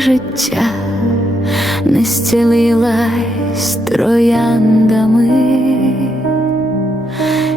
життя не стілилась трояндами,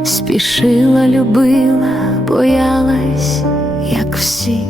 спішила, любила, боялась, як всі.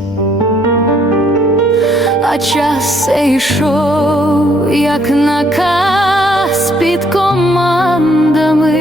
А час цей йшов, як наказ під командами,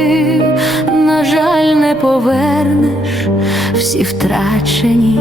на жаль, не повернеш всі втрачені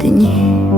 дні.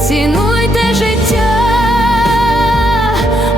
Цінуйте життя,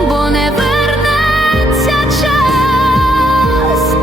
бо не вернеться час,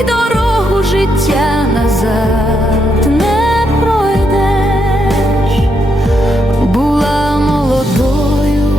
і дорогу життя назад не пройдеш. Була молодою,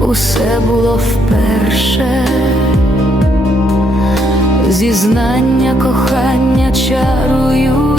усе було вперше. Зізнання, кохання, чаруючі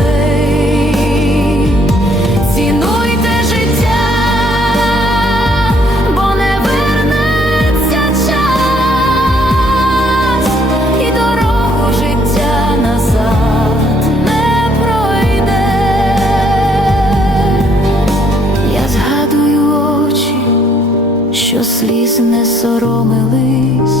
соромились,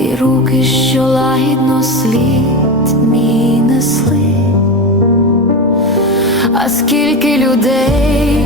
і руки, що лагідно слід мій несли. А скільки людей